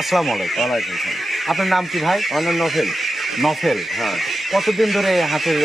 আসসালামু আলাইকুম। ওয়ালাইকুম আসসালাম। আপনার নাম কি ভাই? আমার নফেল। নফেল। হ্যাঁ। কতদিন ধরে হাঁসের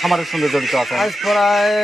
খামারের সঙ্গে জড়িত আছেন? আজ প্রায়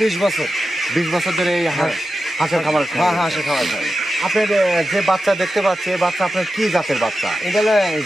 বিশ বছর। বিশ বছর ধরে এই হাঁস হাঁসের সঙ্গে হ্যাঁ। হ্যাঁ সে খাওয়া যায় আপনার যে বাচ্চা দেখতে পাচ্ছি বাচ্চা আপনার কি জাতের বাচ্চা? এটা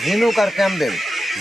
ঝিনুক আর ক্যাম্বেল।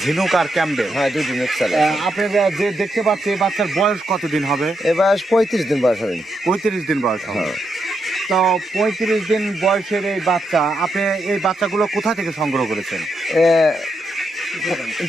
ঝিনুক আর ক্যাম্বেল। হ্যাঁ দুই দিন চলে আপনার যে দেখতে পাচ্ছি বাচ্চার বয়স কতদিন হবে? এবার পঁয়ত্রিশ দিন বয়স হবে। পঁয়ত্রিশ দিন বয়স হবে। হ্যাঁ। তো পঁয়ত্রিশ দিন বয়সের এই বাচ্চা আপনি এই বাচ্চাগুলো কোথা থেকে সংগ্রহ করেছেন?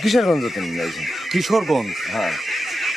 কিশোরগঞ্জ তুমি নিয়েছি কিশোরগঞ্জ? হ্যাঁ।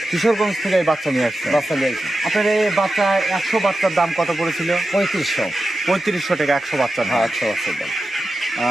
কিশোরগঞ্জ থেকে এই বাচ্চা নিয়ে আসছেন? বাচ্চা নিয়ে নিয়েছি আপনার এই বাচ্চা একশো বাচ্চার দাম কত পড়েছিল? পঁয়ত্রিশশো। পঁয়ত্রিশশো টাকা একশো বাচ্চার হ্যাঁ একশো বছর দাম।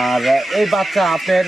আর এই বাচ্চা আপনার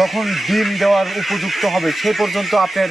যখন ডিম দেওয়ার উপযুক্ত হবে সে পর্যন্ত আপনার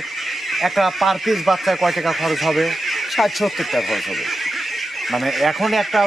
একটা পার পিস বাচ্চায় কয় টাকা খরচ হবে? ষাট সত্তর টাকা খরচ হবে। মানে এখন একটা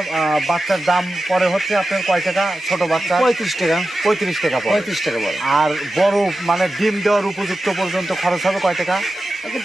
বাচ্চার দাম পরে হচ্ছে আপনার কয় টাকা? ছোট বাচ্চা? পঁয়ত্রিশ টাকা। পঁয়ত্রিশ টাকা পড়ে পঁয়ত্রিশ টাকা বলে আর বড় মানে ডিম দেওয়ার উপযুক্ত পর্যন্ত খরচ হবে কয় টাকা?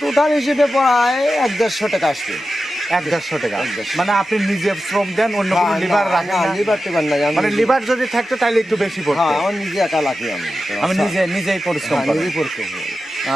টোটাল হিসেবে প্রায় এক দেড়শো টাকা আসবে। এক দেড়শো টাকা। মানে আপনি নিজে শ্রম দেন অন্য কোনো লিভার রাখেন না? লিভার টিভার আমি মানে লিভার যদি থাকতো তাহলে একটু বেশি পড়তো। হ্যাঁ আমার নিজে একা লাগি আমি। আমি নিজে নিজেই পরিশ্রম হ্যাঁ, করি নিজেই পড়তে হবে।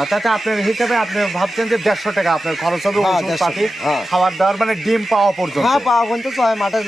তাতে আপনার হিসাবে আপনি ভাবছেন যে দেড়শো টাকা আপনার খরচ হবে হ্যাঁ, ওষুধ 150 পাতি হ্যাঁ। খাবার দাবার মানে ডিম পাওয়া পর্যন্ত। হ্যাঁ পাওয়া পর্যন্ত ছয় মাঠে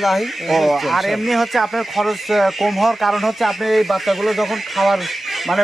ও আর এমনি হচ্ছে আপনার খরচ কম হওয়ার কারণ হচ্ছে আপনি এই বাচ্চাগুলো যখন খাওয়ার মানে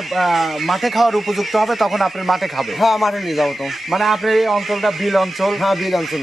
মাঠে খাওয়ার উপযুক্ত হবে তখন আপনি মাঠে খাবে হ্যাঁ মাঠে নিয়ে যাব তো। মানে আপনার এই অঞ্চলটা বিল অঞ্চল হ্যাঁ বিল অঞ্চল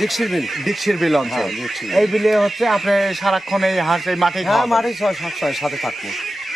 দীক্ষির বিল ডিক্সির বিল। অঞ্চল। হ্যাঁ। এই বিলে হচ্ছে আপনি সারাক্ষণ এই হাঁস এই মাঠে হ্যাঁ মাঠে ছয় সাত ছয় সাথে থাকব।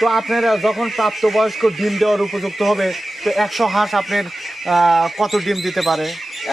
তো আপনারা যখন প্রাপ্তবয়স্ক ডিম দেওয়ার উপযুক্ত হবে তো একশো হাঁস আপনার কত ডিম দিতে পারে?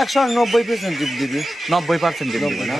একশো নব্বই পার্সেন্ট ডিম দিবি। নব্বই পার্সেন্ট ডিম দিবে না?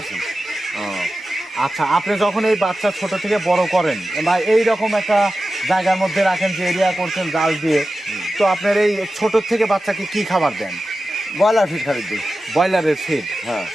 আচ্ছা আপনি যখন এই বাচ্চা ছোট থেকে বড় করেন বা এই রকম একটা জায়গার মধ্যে রাখেন যে এরিয়া করছেন জাল দিয়ে তো আপনার এই ছোট থেকে বাচ্চাকে কি খাবার দেন? ব্রয়লার ফিট খাবার দিই। ব্রয়লারের ফিড? হ্যাঁ।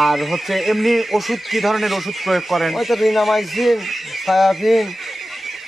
আর হচ্ছে এমনি ওষুধ কি ধরনের ওষুধ প্রয়োগ করেন? ওই তো রিনামাইসিন সায়াফিন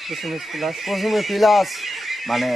কুসুমি প্লাস কুসুমের প্লাস মানে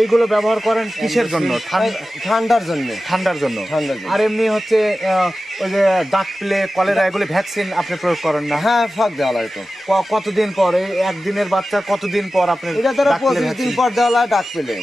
এইগুলো ব্যবহার করেন কিসের জন্য? ঠান্ডার জন্য। ঠান্ডার জন্য। আর এমনি হচ্ছে ওই যে ডাক প্লে কলেরা এগুলো ভ্যাকসিন আপনি প্রয়োগ করেন না? হ্যাঁ ফাঁক দেওয়া লাগে তো। কতদিন পর? এই একদিনের বাচ্চা কতদিন পর আপনি এটা ধরো পঁচিশ দিন পর দেওয়া লাগে ডাক পেলে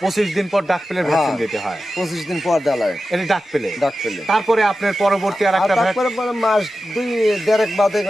পঁচিশ দিন পর ডাক প্লের ভ্যাকসিন হ্যাঁ। দিতে হয়। পঁচিশ দিন পর দেওয়া লাগে এটা ডাক পেলে। ডাক পেলে। তারপরে আপনার পরবর্তী আর একটা তারপরে মাস দুই দেড়েক বাদে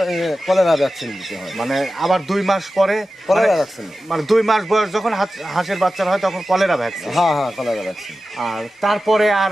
কলেরা ভ্যাকসিন দিতে হয়। মানে আবার দুই মাস পরে কলেরা মানে- ভ্যাকসিন মানে দুই মাস বয়স যখন হাঁস- হাঁসের বাচ্চার হয় তখন কলেরা ভ্যাকসিন হ্যাঁ হ্যাঁ কলেরা ভ্যাকসিন আর তারপরে আর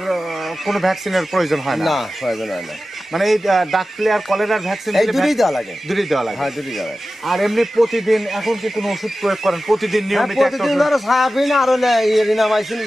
কোনো ভ্যাকসিনের প্রয়োজন হয় না? না প্রয়োজন হয় না। মানে এই ডাক প্লে আর কলেরার ভ্যাকসিন এই দুটোই দেওয়া লাগে। দূরই দেওয়া লাগে। হ্যাঁ দুটোই দেওয়া লাগে। আর এমনি প্রতিদিন এখন কি কোনো ওষুধ প্রয়োগ করেন? প্রতিদিন হ্যাঁ, নিয়মিত প্রতিদিন ওষুধ- ধরো সায়াফিন আর হলে রিনামাইসিন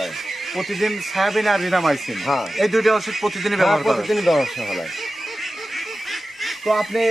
লাগে। প্রতিদিন সায়াবিন আর রিনামাইসিন। হ্যাঁ। এই দুইটা ওষুধ প্রতিদিনই হ্যাঁ ব্যবহার করেন প্রতিদিন ব্যবস্থা হয়। লাগে। তো আপনি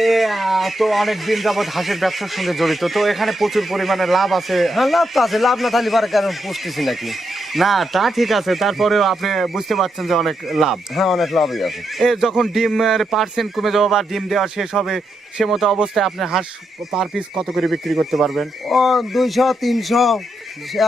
তো অনেক দিন যাবত হাঁসের ব্যবসার সঙ্গে জড়িত তো এখানে প্রচুর পরিমাণে লাভ আছে? হ্যাঁ লাভ তো আছে। লাভ না থাকলে পারে কেন পুষতেছি নাকি? না তা ঠিক আছে। তারপরেও আপনি বুঝতে পারছেন যে অনেক লাভ। হ্যাঁ অনেক লাভই আছে। এ যখন ডিমের পার্সেন্ট কমে যাবে বা ডিম দেওয়া শেষ হবে সে মতো অবস্থায় আপনি হাঁস পার পিস কত করে বিক্রি করতে পারবেন? ও দুইশো তিনশো।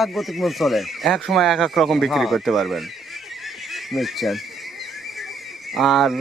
এক গতিক চলে। এক সময় এক এক রকম বিক্রি হ্যাঁ। করতে পারবেন। বুঝছেন? আর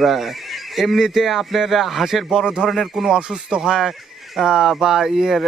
এমনিতে আপনার হাঁসের বড় ধরনের কোনো অসুস্থ হয় বা ইয়ের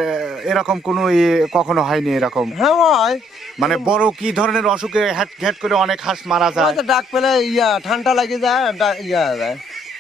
এরকম কোনো ইয়ে কখনো হয়নি এরকম? হ্যাঁ হয়। মানে বড় কি ধরনের অসুখে হ্যাট ঘ্যাট করে অনেক হাঁস মারা যায়? ডাক পেলে ইয়া ঠান্ডা লাগে যায় ইয়া যায়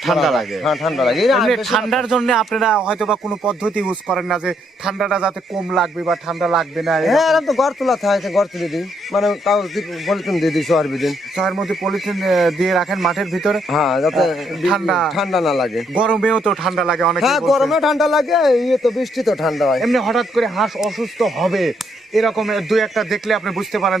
ঠান্ডা লাগে। হ্যাঁ ঠান্ডা লাগে। বেশি- ঠান্ডার জন্য আপনারা হয়তো বা কোনো পদ্ধতি ইউজ করেন না যে ঠান্ডাটা যাতে কম লাগবে বা ঠান্ডা লাগবে না হ্যাঁ এরকম তো ঘর তোলা থাকে ঘর তুলে দিই। মানে কাগজ বলিতুন দিয়ে দিই বিদিন। মধ্যে পলিথিন দিয়ে রাখেন মাঠের ভিতরে। হ্যাঁ যাতে ঠান্ডা- ঠান্ডা না লাগে। গরমেও তো ঠান্ডা লাগে অনেক হ্যাঁ গরমে ঠান্ডা লাগে ইয়ে তো বৃষ্টি তো ঠান্ডা হয়। এমনি হঠাৎ করে হাঁস অসুস্থ হবে এরকম দুই একটা দেখলে আপনি বুঝতে পারেন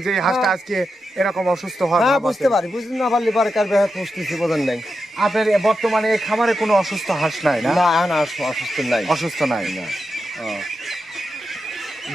যে এই হাঁসটা আজকে এরকম অসুস্থ হয় হ্যাঁ বুঝতে পারি বুঝতে না পারলে পারে কার বেহাত পুষতেছি বোঝেন নাই। আপনার বর্তমানে খামারে কোনো অসুস্থ হাঁস নাই না? না এখন অসুস্থ নাই। অসুস্থ নাই না?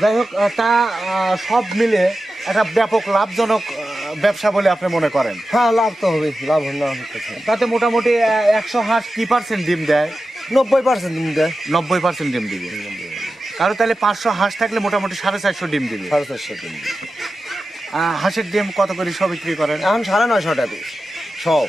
যাই হোক তা সব মিলে একটা ব্যাপক লাভজনক ব্যবসা বলে আপনি মনে করেন? হ্যাঁ লাভ তো হবে লাভ না তাতে মোটামুটি একশো হাঁস কি পার্সেন্ট ডিম দেয়? নব্বই পার্সেন্ট ডিম দেয়। নব্বই পার্সেন্ট ডিম দিবে। কারণ তাহলে পাঁচশো হাঁস থাকলে মোটামুটি সাড়ে চারশো ডিম দিবে। সাড়ে চারশো ডিম হাঁসের ডিম কত করে সব বিক্রি করেন? এখন সাড়ে নয়শো টাকা সব।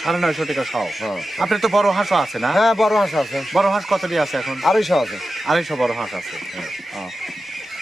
সাড়ে নয়শো টাকা সহ। হ্যাঁ। আপনার তো বড় হাঁসও আছে না? হ্যাঁ বড় হাঁস আছে। বড় হাঁস কতটি আছে এখন? আড়াইশো আছে। আড়াইশো বড় হাঁস আছে।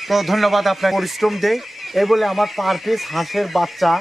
তো ধন্যবাদ আপনার পরিশ্রম দেই। এই বলে আমার পার পিস হাঁসের বাচ্চা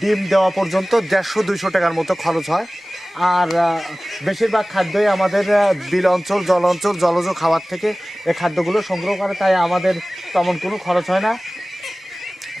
ডিম দেওয়া পর্যন্ত দেড়শো দুইশো টাকার মতো খরচ হয়। আর বেশিরভাগ খাদ্যই আমাদের বিল অঞ্চল জল অঞ্চল জলজ খাবার থেকে এই খাদ্যগুলো সংগ্রহ করে তাই আমাদের তেমন কোনো খরচ হয় না।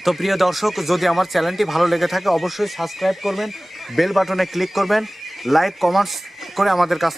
তো প্রিয় দর্শক যদি আমার চ্যানেলটি ভালো লেগে থাকে অবশ্যই সাবস্ক্রাইব করবেন। বেল বাটনে ক্লিক করবেন লাইক কমেন্টস করে আমাদের কাছ